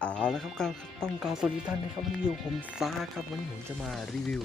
เอาแล้วครับก็ต้องกาวสวัสดีท่านนะครับวันนี้อยู่ผมซาครับวันนี้ผมจะมารีวิว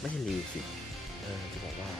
ไม่ใช่รีวิวสิเออจะบอกว่า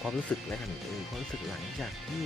ความรู้สึกแล้วกันเออความรู้สึกหลังจากที่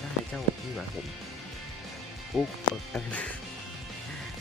ได้เจ้านี่มาผมโอ้เอ่อ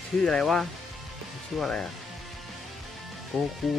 ชื่ออะไรวะชื่ออะไรอะโกคู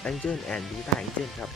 แองเจิลแอนด์บีต้าแองเจิลครับ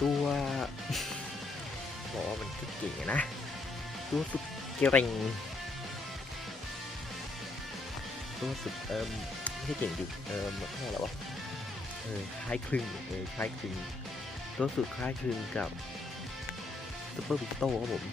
ตัวบอกว่ามันเก่งนะ ตัวสุดเก่ง ตัวสุดเอิมไม่ใช่เก่งดิเอิมเท่ไหร่วะเออคล้ายคลึงเออคล้ายคลึงตัวสุดคล้ายคลึงกับซูเปอร์วิกโตครับผม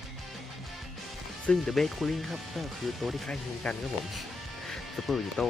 ซึ่งเดอะเบสคูลิ่งครับก็คือตัวที่คล้ายคลึงกันครับผมซูเปอร์วิกโต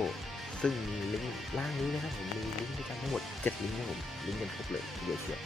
ซึ่งมีลิงก์ล่างนี้นะครับผมมีลิงก์ด้วยกันทั้งหมด7ลิงก์ครับผมลิงก์กันครบเลยเดี๋ยวเชีย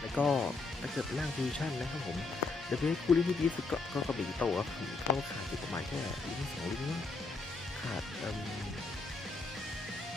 แล้วก็ถ้าเกิดล่างฟิวชั่นนะครับผมเดอะเบสคูลิ่งที่ดีสุดก็ก็กระบี่โตครับเข้าขาดอยู่ประมาณแค่ลิงก์สองลิงก์ ขาดอ่ม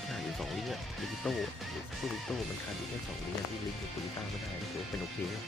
ขาดอยู่สองลิงก์อะดิจิโต้หรือซูดิโต้มันขาดอยู่แค่สองลิงก์อะที่ลิงก์กับปูริต้าไม่ได้ถือว่าเป็นโอเคครับ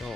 ก็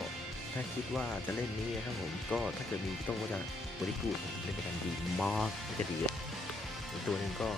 ถ้าคิดว่าจะเล่นนี้นะครับผมก็ถ้าเกิดมีโต้ก็จะบริกูดเล่นกันดีมากก็จะดีอีกตัวหนึ่งก็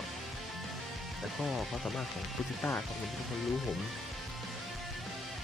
แล้วก็ความสามารถของปูริต้าของคนที่ทุกคนรู้ผม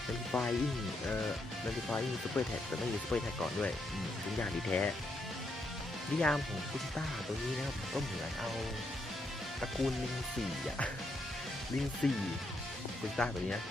เป็นไฟอิงเอ่อเป็นไฟอิงซูเปอร์แท็กแต่ต้องมีซูเปอร์แท็กก่อนด้วยอืมทุกอย่างดีแท้ นิยามของกุชิต้าตัวนี้นะครับก็เหมือนเอาตระกูลลิงสี่อะลิงสี่กุชิต้าตัวนี้นะ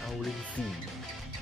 เอาลิงสี่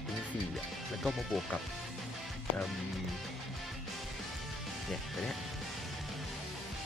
ลิงสี่อะแล้วก็มาบวกกับเนี่ยตัวเนี้ย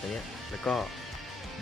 ตัวเนี้ยแล้วก็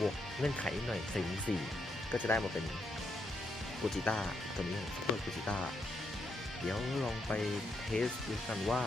บวกเงื่อนไขหน่อยใส่ลิงสี่ก็จะได้มาเป็นกุจิต้าตัวนี้ซุปเปอร์กุจิต้าเดี๋ยวลองไปเทสดูกันว่า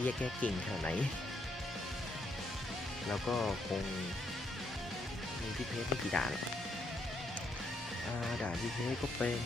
ที่จะแก้เก่งขนาดไหน แล้วก็คงมีที่เพจไม่กี่ด่านหรอกอ่าด่านที่เพจก็เป็น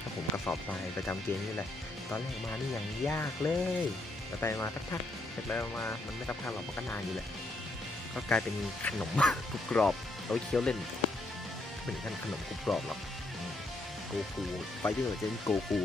ถ้าผมกระสอบทรายประจำเกมนี่แหละ ตอนแรกมานี่ยังยากเลยแต่ไปมาสักพักเสร็จแล้วมา มันไม่สักพักหรอกมันก็นานอยู่แหละ ก็กลายเป็นขนมกรุบกรอบเอาเคี้ยวเล่นไม่ถึงขั้นขนมกรุบกรอบหรอกโกคูไฟที่เราจะโกคู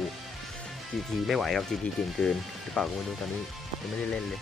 GT ไม่ไหวครับ GT เก่งเกินหรือเปล่าก็ไม่รู้ตอนนี้ยังไม่ได้เล่นเลย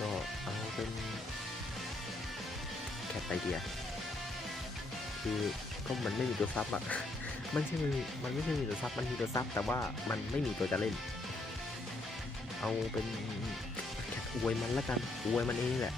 ก็เอาเป็นแคปไอเดียคือก็มันไม่มีตัวซับอะมันใช่มันมันไม่ใช่มีตัวซับมันมีตัวซับแต่ว่ามันไม่มีตัวจะเล่น เอาเป็นแคปอวยมันละกันอวยมันเองแหละ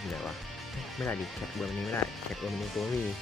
นี่ไหนวะไม่ได้ดิแคปอวยมันนี้ไม่ได้แคปอวยมันนี้ตัวไม่มี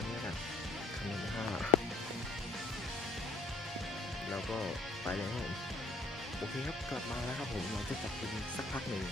อันนี้ละกันคะแนนห้าแล้วก็ไปแล้วครับผมโอเคครับกลับมาแล้วครับผมเราจะจับเป็นสักพักหนึ่ง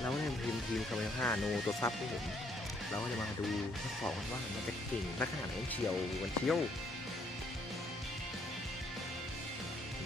แล้วในทีมทีมคะแนนห้าโนตัวซับครับผมเราก็จะมาดูทดสอบกันว่ามันจะเก่งสักขนาดไหนเชียววันเชียว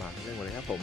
มาเรื่องกันเลยครับผม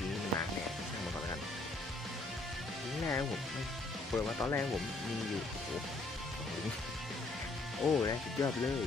ดเราทิ้งนานแดดช่างมันก่อนแล้วกันทิ้งแรกผมเปิดมาตอนแรกผมมีอยู่โอ้โหโอ้แรงสุดยอดเลย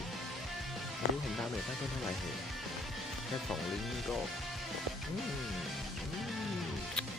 ไม่รู้ผมดาวเมจตั้งต้นเท่าไหร่เหรอแค่สองลิงก์ก็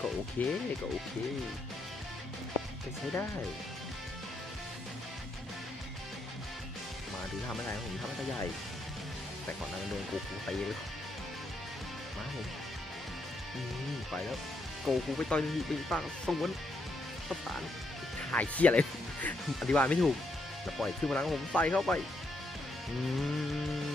ก็โอเคก็โอเคก็ใช้ได้ มาดูทำอะไรผมทำอะไรใหญ่ แต่ก่อนนั้นโดนกูกูตีเลยมาผม ไปแล้วโกกูไปต่อยมีป้าสวนประสานถ่ายเขี้ยอะไร อธิบายไม่ถูกแล้วปล่อยขึ้นมาแล้วผมใส่เข้าไป อื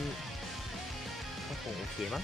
มก็คงโอเคมั้ง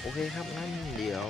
โอเคครับงั้นเดี๋ยว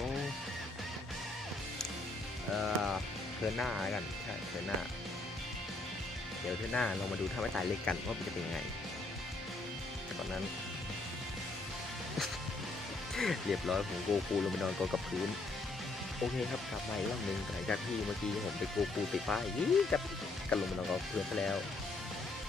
เอ่อเทิร์นหน้าแล้วกัน ใช่เทิร์นหน้า เดี๋ยวเทิร์นหน้าเรามาดูท่าไม้ตายเล็กกันว่ามันจะเป็นยังไงตอนนั้น เรียบร้อยผมโกกูลงไปนอนกองกับพื้น โอเคครับกลับมาอีกรอบหนึ่งหลังจากที่เมื่อกี้ผมไปโกกูติดป้ายยี่กับกันลงไปนอนกองกับพื้นไปแล้ว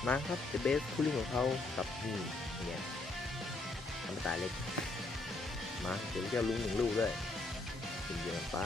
มาครับเดเบสคูลิ่งของเขากับนี่เนี่ยทำตายเล็ก มาเดี๋ยวจะลุงหนึ่งลูกด้วยถึงเยอะไป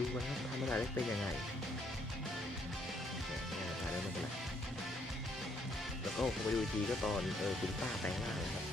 ดูกันครับทำตายเล็กเป็นยังไงเนี่ยเนี่ยตายแล้วไม่เป็นไรแล้วก็ผมไปดูทีก็ตอนเออคุณป้าแปลงร่างนะครับ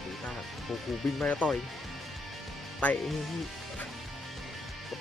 อาบูต้าโกกูบินมาจะต่อยเตะนี่ที่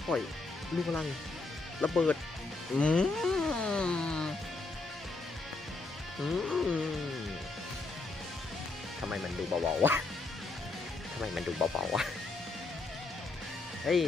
ค่อยลูกพลังระเบิด อืมอืมทำไมมันดูเบาๆวะทำไมมันดูเบาๆวะเฮ้ย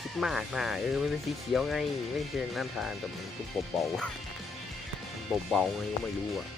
คิดมากนะเออมันเป็นสีเขียวไง ไม่ใช่น้ำทานแต่มันก็เบาๆเบาๆไงก็ไม่รู้อะ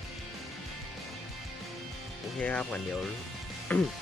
โอเคครับงั้นเดี๋ยว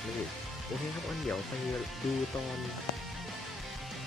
ไม่โอเคครับงั้นเดี๋ยวไปดูตอน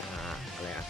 อ่าอะไรอะ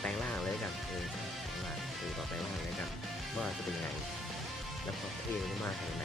แปลงร่างเลยกันเออแปลงร่างดูต่อแปลงร่างเลยกันว่าจะเป็นยังไง แล้วก็เท่มากขนาดไหน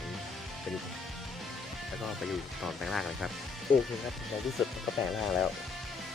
ไปดูแล้วก็ไปอยู่ตอนแปลงร่างกันครับโอเคครับในที่สุดก็แปลงร่างแล้ว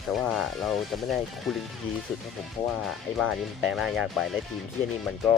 แต่ว่าเราจะไม่ได้คูลิงที่ดีที่สุดครับผมเพราะว่าไอ้บ้านนี้มันแปลงร่างยากไปและทีมที่นี่มันก็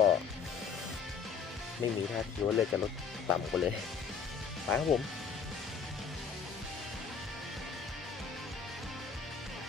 ไม่มีท่าทีว่าเลือดจะลดต่ำกว่าเลยไปครับผม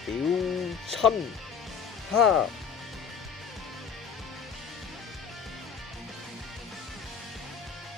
ฟิวชั่นห้า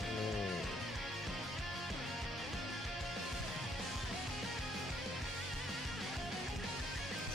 อืม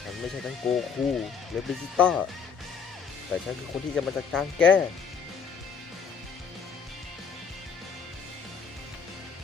ฉันไม่ใช่ทั้งโกคูหรือบิจิต้า แต่ฉันคือคนที่จะมาจัดการแก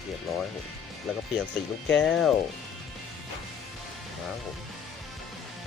เรียบร้อยผม แล้วก็เปลี่ยนสีลูกแก้วนะผม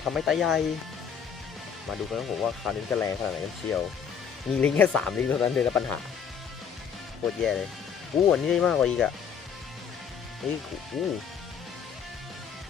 ทำให้ตาใหญ่ มาดูกันนะผมว่าคราวนี้จะแรงขนาดไหนกันเชียว มีลิงแค่สามลิงเท่านั้นเลยนะปัญหา โคตรแย่เลย อู้อันนี้ได้มากกว่าอีกอะนี่อู้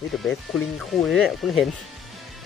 นี่เดอะเบสคูลิงคู่นี้เนี่ยเพิ่งเห็น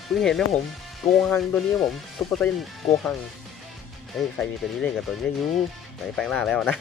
เพิ่งเห็นนะผม โกฮังตัวนี้ผมซุปเปอร์ไซน์โกฮัง เฮ้ยใครมีตัวนี้เล่นกับตัวนี้อยู่ไหนแปลงร่างแล้วนะ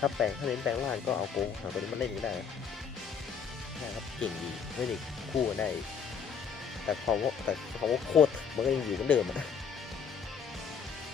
ถ้าแปลงถ้าเน้นแปลงร่างก็เอาโกหาตัวนี้มาเล่นก็ได้ใช่ครับเก่งดีไม่ได้คู่ได้ แต่ความว่าแต่ความว่าโคตรมันก็ยังอยู่เหมือนเดิมอะนะ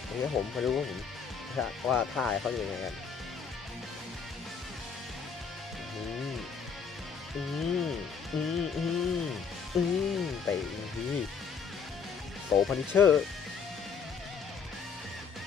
อันนี้ผมมาดูว่าผมว่าท่าเขาจะเป็นยังไงกันอืมอืมอืมอืมอืมแต่ทีโตพันิเชอร์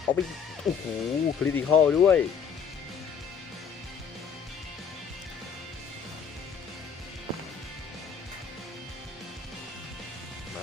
เอาไปโอ้โหคริติคอลด้วย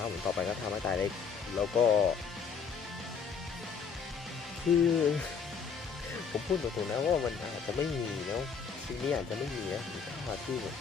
มาผมต่อไปก็ทำให้ตายเล็ก แล้วก็ คือ ผมพูดตรงๆนะว่ามันอาจจะไม่มีนะซีนี้อาจจะไม่มีนะช็อตที่แบบ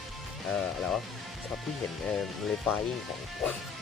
เอ่ออะไรวะช็อตที่เห็นเอ่อโนลิฟายของ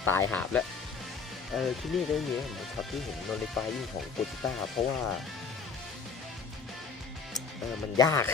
ตายหาบแล้วเออที่นี่ได้มีนะผมช็อตที่เห็นโนลิฟายของโกจิต้าเพราะว่าเออมันยาก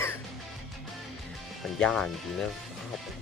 มันยากจริงนะ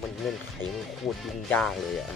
มันเงื่อนไขมันโคตรยุ่งยากเลยอะ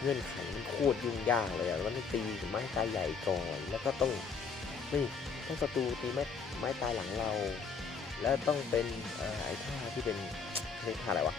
เงื่อนไขมันโคตรยุ่งยากเลยอะมันต้องตีไม้ตายใหญ่ก่อน แล้วก็ต้องนี่ต้องศัตรูตีไม้ไม้ตายหลังเรา แล้วต้องเป็นไอ้ท่าที่เป็นเรียกท่าอะไรวะ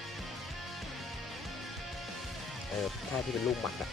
เออท่าที่เป็นลูกหมัดอะ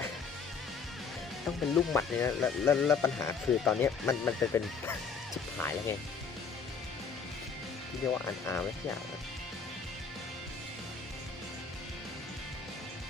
ต้องเป็นลูกหมัดเนี่ยนะแล้วแล้วแล้วปัญหาคือตอนนี้มันมันเป็นเป็นชิบหายแล้วไงที่เรียกว่าอันอาร์ไม่ใช่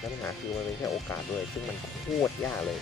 แล้วปัญหาคือมันเป็นแค่โอกาสด้วย ซึ่งมันโคตรยากเลย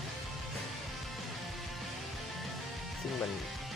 ซึ่งมัน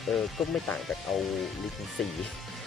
เออก็ไม่ต่างจากเอาลิงสี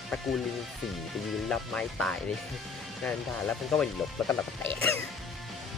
ตระกูลลิงสีไปยืนรับไม้ตายนี่นั่นได้แล้วมันก็ไปหลบแล้วก็หลับแตก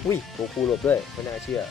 อุ้ยโกคูหลบด้วยไม่น่าเชื่อ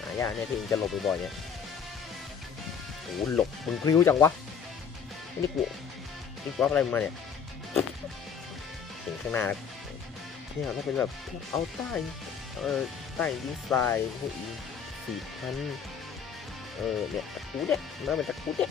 หายากเนี่ยที่เองจะหลบบ่อยๆเนี่ยโอ้โหหลบมึงพริ้วจังวะนี่กูนี่กูรับอะไรมาเนี่ยเห็นข้างหน้าแล้ว เนี่ยถ้าเป็นแบบเอาใต้เออใต้ดีไซน์พวกอีสี่พันเออเนี่ยตะกูเนี่ยมันก็เป็นตะกูเนี่ย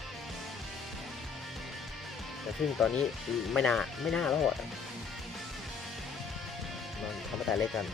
แต่ซึ่งตอนนี้ไม่น่าไม่น่าแล้วอะมันทำมาแต่เล็กกัน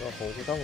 ก็คงจะต้อง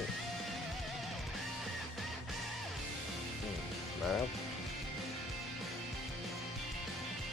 มมาครับ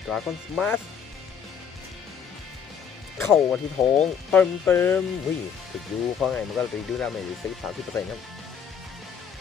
ดราก้อนสมาร์ทเข้ามาที่ท้องเติมเติมวิ่งถึกยูเพราะไงมันก็รีดูดาเมจหรือซิสามสิบเปอร์เซ็นต์ครับ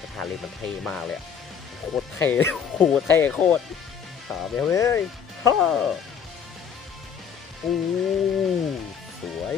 สถานเลยมันเท่มากเลยอะโคตรเท่โคตรเท่โคตรหาไปเลยฮ่าอู้สวย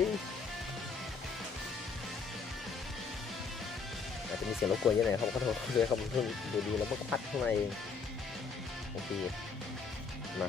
อาจจะมีเสียงรบกวนเยอะหน่อยครับขอโทษด้วยครับผมเพิ่งดูดีแล้วมันก็พัดเข้ามาเองโอเคมา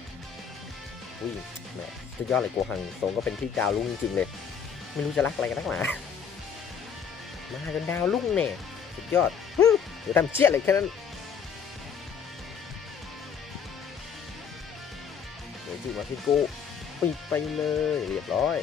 อุ้ยแหมสุดยอดเลยโกหังทรงก็เป็นที่ดาวรุ่งจริงๆเลย ไม่รู้จะรักอะไรกันนักหนามาจนดาวรุ่งเนี่ยสุดยอดฮึ่มเดี๋ยวทำเชี่ยอะไรแค่นั้นเดี๋ยวจีมาที่กูปิดไปเลยเรียบร้อย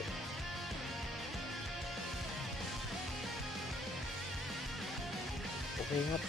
โอเคครับ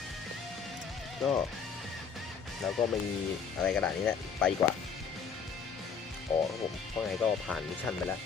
ก็เราก็มีอะไรกระดาษนี้แหละ ไปดีกว่า ก็ผ่านมิชชั่นไปแล้ว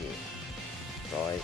นี่ร้อย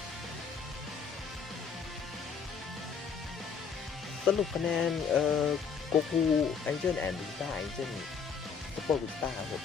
สรุปคะแนน เอ่อโกคูแอเจิลแอนด์วิต้าแองเจิลซุปเปอร์วิต้าครับผม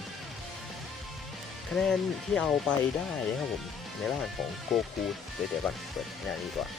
คะแนนที่เอาไปได้นะครับผม ในร่างของโกคูเดี๋ยวเดี๋ยวก่อนเปิดงานนี้ก่อน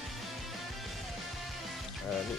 เอ่อนี่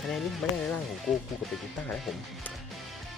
คะแนนที่ไม่ได้ในร่างของโกคูกับเบจิต้านะผม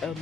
เอ่ม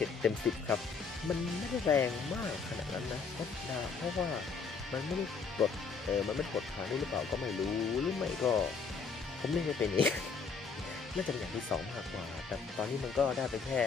7 เต็ม 10 ครับ มันไม่ได้แรงมากขนาดนั้นนะเพราะาเพราะว่ามันไม่ได้ปลดเออมันไม่ปลดขาด้วยหรือเปล่าก็ไม่รู้หรือไม่ก็ ผมเล่นไม่เป็นเองน่าจะเป็นอย่างที่สองมากกว่า แต่ตอนนี้มันก็ได้ไปแค่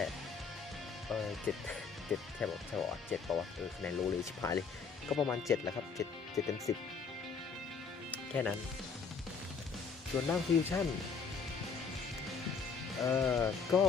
เออเจ็ดเจ็ดแค่บอกแค่บอกเจ็ดป่าวะเออคะแนนโลเลยชิบหายเลย ก็ประมาณเจ็ดแหละครับเจ็ดเจ็ดเต็มสิบแค่นั้น ส่วนด้านฟิวชั่นเออก็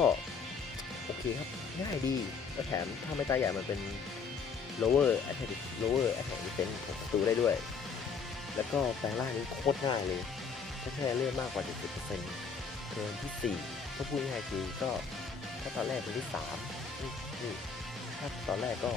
โอเคครับ ง่ายดีแล้วแถมถ้าไม่ตายใหญ่มันเป็น lower attack lower attack defense ของศัตรูได้ด้วย แล้วก็แปลงร่างนี้โคตรง่ายเลยแค่แค่เลือดมากกว่า 70%เทิร์นที่4ก็พูดง่ายๆคือก็ถ้าตอนแรกเป็นที่3นี่นี่ถ้าตอนแรกก็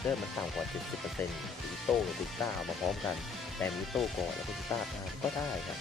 เลือดมันต่ำกว่า 70%หรือโต้หรือติต้ามาพร้อมกัน แต่มีโต้ก่อนแล้วก็ติต้าตามก็ได้ครับ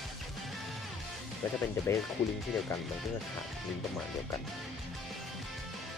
ก็จะเป็น The Base Cooling ที่เดียวกันมันก็จะขาดมินประมาณเดียวกัน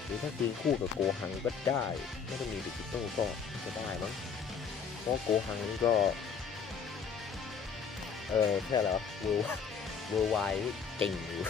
หรือถ้าคือคู่กับโกหังก็ได้ไม่ต้องมีดิจิโต้ก็จะได้มั้งเพราะโกหังนี่ก็ เออแค่อะไรวเวอร์เวอร์ไวเก่งอยู่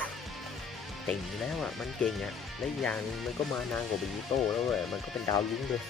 เก่งแล้วอะมันเก่งอะและอย่างมันก็มานานกว่าดิจิโต้แล้วเว้ยมันก็เป็นดาวลุ้งเลย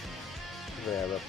แบบแบบ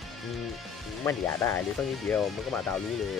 ไม่อยากได้หรือต้องนิดเดียวมันก็มาดาวลุ้งเลย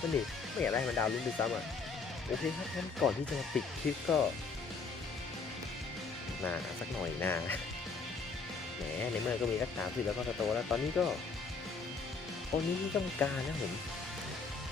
นั่นดิไม่อยากได้มันดาวลุ้งด้วยซ้ำอะโอเคครับงั้นก่อนที่จะมาปิดคลิปก็ นาสักหน่อยนาแหมในเมื่อก็มีรักษาสิแล้วก็สโตแล้วตอนนี้ก็ตอนนี้ต้องการนะผม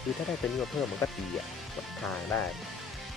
คือถ้าได้ตัวนี้มาเพิ่มมันก็ดีอะกดทางได้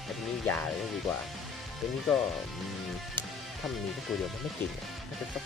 แต่ทีนี้อย่าเลยดีกว่า ตัวนี้ก็ถ้ามันมีแค่ตัวเดียวมันไม่เก่งอะถ้าจะต้อง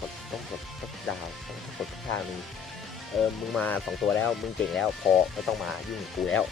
กดต้องกดต้องดาวต้องกดสักทางนึงเออมึงมาสองตัวแล้วมึงเก่งแล้วพอไม่ต้องมายุ่งกูแล้ว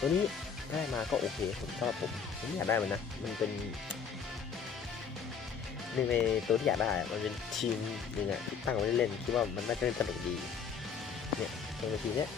ตัวนี้ได้มาก็โอเคผมชอบผมผมอยากได้มันนะ มันเป็น หนึ่งในตัวที่อยากได้มันเป็นทีมหนึ่งอะที่ตั้งไว้เล่นคิดว่ามันน่าจะเล่นสนุกดี เนี่ยในทีเนี้ย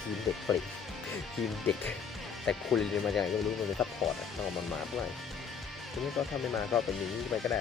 ทีมเด็กเปรตทีมเด็ก แต่คุณเรียนมาจากไหนก็ไม่รู้มันเป็นซัพพอร์ตอะต้องมันมาเท่าไหร่ทีนี้ก็ถ้าไม่มาก็เป็นอย่างนี้ไปก็ได้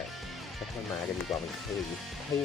แต่ถ้ามันมาจะดีกว่ามันเท่เท่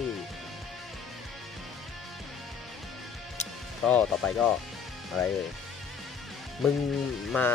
ก็ต่อไปก็อะไรเอ่ยมึงมา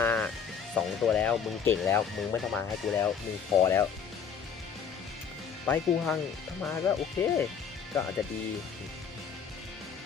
สองตัวแล้ว มึงเก่งแล้ว มึงไม่ต้องมาให้กูแล้ว มึงพอแล้ว ไปกูหังถ้ามาก็โอเค ก็อาจจะดี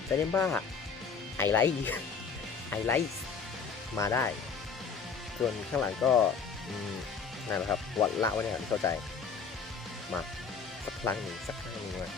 แต่เนี่ยบ้าไอไลท์ไอไลท์มาได้ ส่วนข้างหลังก็นั่นแหละครับ วัดละไว้เนี่ยครับเข้าใจ มาสักครั้งหนึ่งสักครั้งหนึ่งมา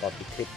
ก่อนปิดคลิป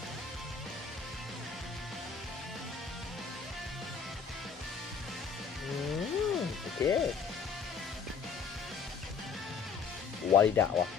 อืมโอเควาลิดะวะ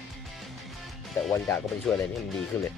แต่วาลิดะก็ไม่ช่วยอะไรนี่มันดีขึ้นเลย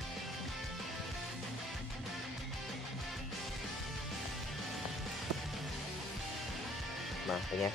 มาเป็นไง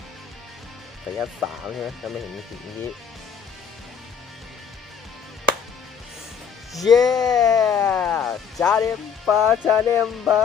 ระยะสามใช่ไหมถ้าไม่เห็นมีสิ่งนี้เย้จาเดมปาจาเดมบา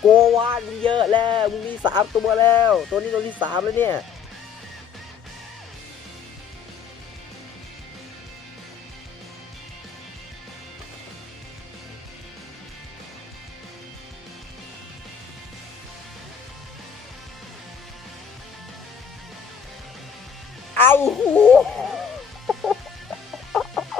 โกวานมึงเยอะแล้ว มึงมีสามตัวแล้ว ตัวนี้ตัวที่สามแล้วเนี่ย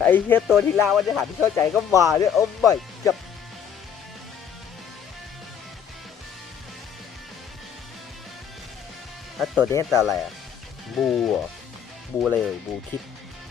ไอ้เหี้ยตัวที่ลาวันจะหันเข้าใจก็มาเนี่ยโอ้ไม่จับแล้วตัวนี้แต่อะไรอะ บูเหรอบูอะไรเอ่ยบูคิด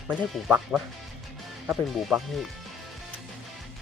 ไม่ใช่บูบักวะถ้าเป็นบูบักนี่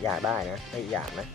อยากได้นะไม่อยากนะ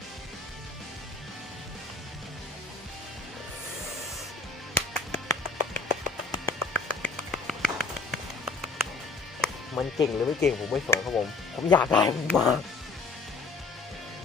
มันเก่งหรือไม่เก่งผมไม่สนครับผม ผมอยากได้มันมาก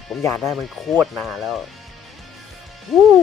ผมอยากได้มันโคตรนานแล้ววู้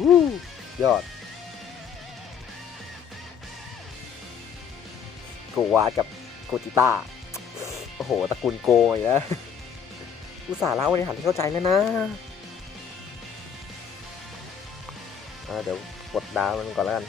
วู้ยอดโกวากับโกจิต้า โอ้โหตระกูลโกอีกแล้วอุตส่าห์เล่าในหันที่เข้าใจแล้วนะเดี๋ยวกดดาวมันก่อนแล้วกัน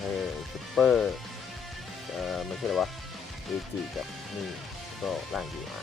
เออซุปเปอร์เอ่อมันชื่ออะไรวะเอจิกับนี่ก็ร่างอยู่อะ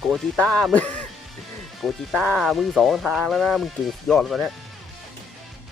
โกจิต้ามึงโกจิต้ามึงสองทางแล้วนะมึงเก่งยอดแล้วตอนเนี้ย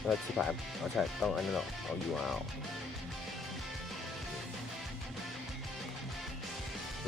เออชิบหายเอาใช่ต้องอันนี้หรอเอาอยู่เอา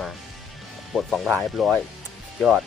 มาปลดสองทางเรียบร้อยยอด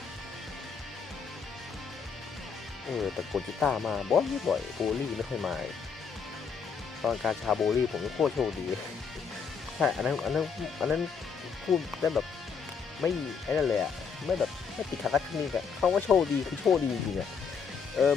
เออแต่โกจิต้ามาบ่อยบ่อยโบลี่ไม่ค่อยมาตอนการชาโบลี่ผมนี่โคตรโชคดีใช่อันนั้นอันนั้นอันนั้นพูดได้แบบไม่ไอ้นั่นเลยอะไม่แบบไม่ติดขัดรักนี่อะเขาว่าโชคดีคือโชคดีจริงอะเออ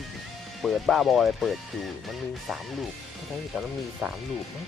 เปิดบ้าบออะไรเปิดอยู่มันมีสามลูกใช่แต่มันมีสามลูกมั้ง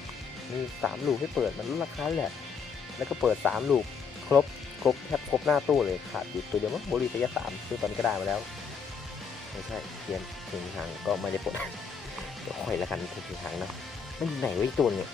มีสามลูกให้เปิดมันลดราคาแหละ แล้วก็เปิดสามลูกครบครบแทบครบหน้าตู้เลยขาดอยู่ตัวเดียวมั้งโบลี่ระยะสามซึ่งตอนก็ได้มาแล้ว ไม่ใช่เทียนถึงทางก็ไม่ได้ปลดเดี๋ยวค่อยละกันถึงทางนะมันอยู่ไหนไว้ตัวเนี่ย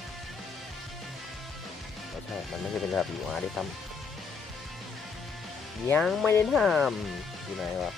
ไม่ใช่ มันไม่ใช่เป็นระดับอยู่อาได้ทำยังไม่ได้ทำอยู่ไหนวะ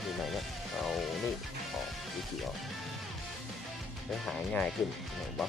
อยู่ไหนเนี่ยเอานี่ออกดีจีออกได้หาง่ายขึ้นหนวะ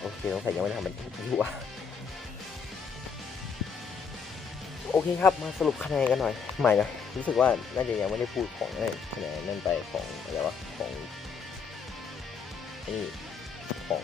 โอเคต้องใส่ยังไม่ได้ทำเป็นอยู่อะ โอเคครับมาสรุปคะแนนกันหน่อยใหม่นะรู้สึกว่าน่าจะยังไม่ได้พูดของนั่นคะแนนนั่นไปของอะไรวะของนี่ของ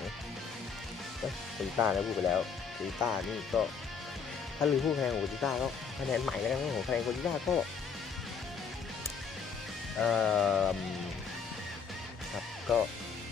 โคจิต้าแล้วพูดไปแล้วโคจิต้านี่ก็ถ้าลืมพูดคะแนนของโคจิต้าก็คะแนนใหม่แล้วกันของคะแนนโคจิต้าก็เอ่อครับก็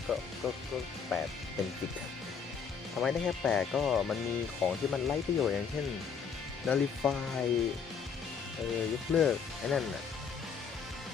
ก็ก็ก็แปดเป็นสิบทำไมได้แค่แปดก็มันมีของที่มันไร้ประโยชน์อย่างเช่น นาฬิฟายเออยกเลิกไอ้นั่นน่ะ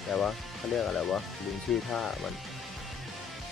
แต่ว่าเขาเรียกอะไรวะลืมชื่อท่ามัน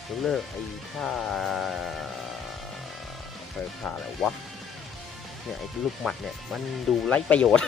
ยกเลิกไอ้ท่าไฟผ่าอะไรวะเนี่ยไอ้ลูกหมัดเนี่ยมันดูไร้ประโยชน์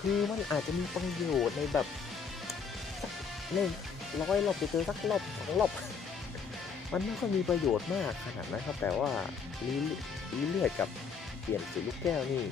คือมันอาจจะมีประโยชน์ในแบบสักหนึ่งร้อยรอบจะเจอสักรอบสองรอบมันไม่ค่อยมีประโยชน์มากขนาดนั้นครับ แต่ว่าลีลีเลือดกับ ปลี่ยนสีลูกแก้วนี่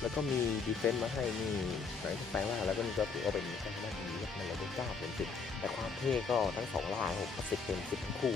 แล้วก็มีดีเฟนต์มาให้นี่ไหนที่แปลว่าแล้วก็นี่ก็ถือว่าเป็นแค่หน้าที่มันเลยเป็นเก้าเป็นสิบแต่ความเท่ก็ทั้งสองลายหกสิบเป็นสิบทั้งคู่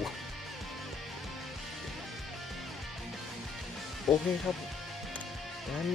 โอเคครับงั้น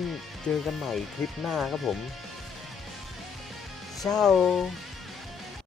เจอกันใหม่คลิปหน้าครับผม เช้า